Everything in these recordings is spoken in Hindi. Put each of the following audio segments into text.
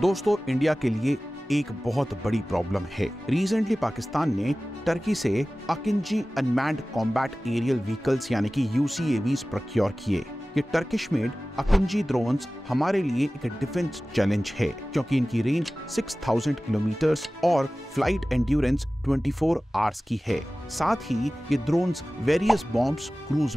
दोस्तों, इंडिया के लिए एक बहुत बड़ी प्रॉब्लम है। रिसेंटली पाकिस्तान ने टर्की से Akinci unmanned combat aerial vehicles यानी कि यूसीएवीज प्रोक्योर किए ये टर्किश मेड अकिंजी ड्रोन्स हमारे लिए एक डिफेंस चैलेंज है, क्योंकि इनकी रेंज 6000 किलोमीटर्स और फ़्लाइट एंड्योरेंस 24 आवर्स की है। साथ ही ये drones various bombs cruise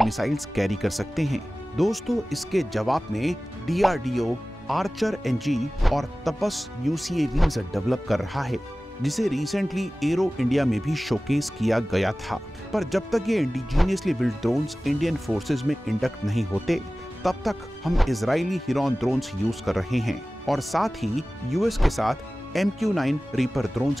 missiles carry कर सकते हैं। दोस्तों, इसके जवाब में डीआरडीओ आर्चर एनजी और तपस यूसीएवीज डेवलप कर रहा है, जिसे रिसेंटली एरो इंडिया में भी शोकेस किया गया था। पर जब तक ये indigenously built drones Indian forces में इंडक्ट नहीं होते, तब तक हम इजरायली हिरॉन ड्रोन्स यूज़ कर रहे हैं। और साथ ही यूएस के साथ M Q nine Reaper drones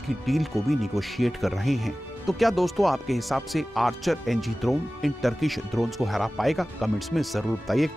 की डील को भी निगोशिएट कर रहे हैं। तो क्या दोस्तों आपके हिसाब से आर्चर एनजी ड्रोन इन टर्किश ड्रोन्स को हरा पाएगा? कमेंट्स में ज़रूर बताइए।